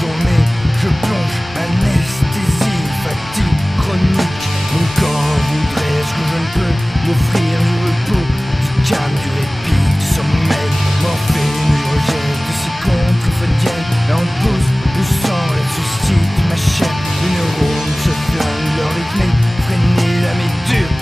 journée, je plonge, anesthésie, fatigue chronique. Mon corps voudrait que je ne peux m'offrir du repos, du calme, du répit, du sommeil. Morphine, je rejette de ces contrefeudiennes, et en pause, le sang, la suscite ma chair. Les neurones se flamment, leur rythme freiner la médure.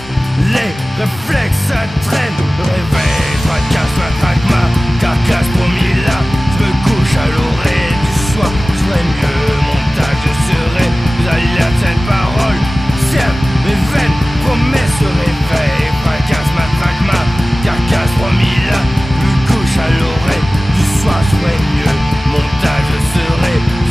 Les réflexes attraient, le réveil, fracasse, matraque, ma carcasse promis.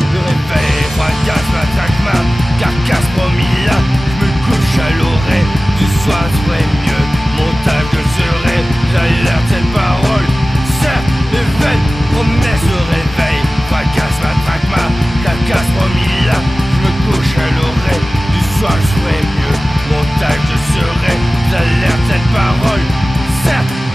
Ihre Welt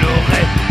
l'aurait